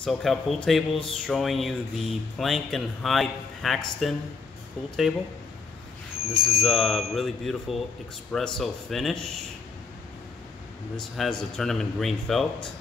SoCal Pool Tables showing you the Plank and Hide Paxton pool table. This is a really beautiful espresso finish. This has a tournament green felt.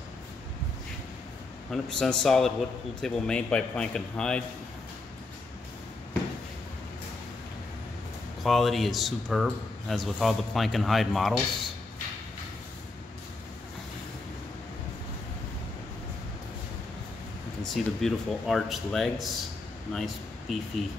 100% solid wood pool table made by Plank and Hide. Quality is superb, as with all the Plank and Hide models. Can see the beautiful arched legs, nice beefy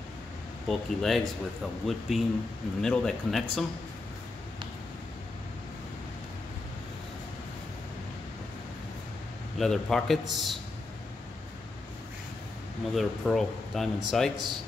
bulky legs with a wood beam in the middle that connects them. Leather pockets, mother of pearl diamond sights.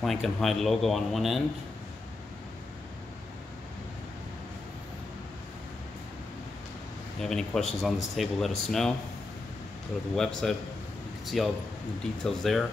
Plank and Hide logo on one end. You have any questions on this table, let us know. Go to the website, you can see all the details there.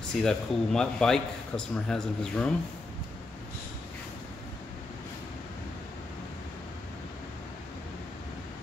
See that cool bike customer has in his room.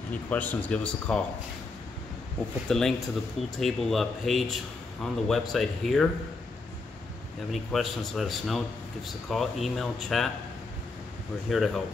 Any questions, give us a call. We'll put the link to the pool table uh, page on the website here. If you have any questions, let us know. Give us a call, email, chat. We're here to help.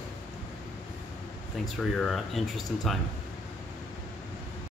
Thanks for your uh, interest and time.